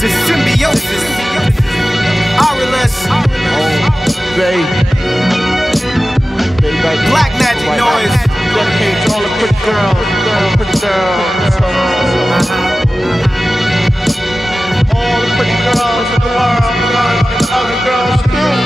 to symbiosis. Araless. Oh, Blackmagicnoize. All the pretty girls. Pretty girls. All the pretty girls in the world. All the girls, too.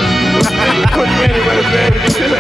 Couldn't be anywhere, baby.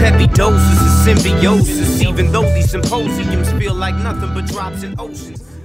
Heavy doses of symbiosis. Even though these symposiums feel like nothing but drops in oceans.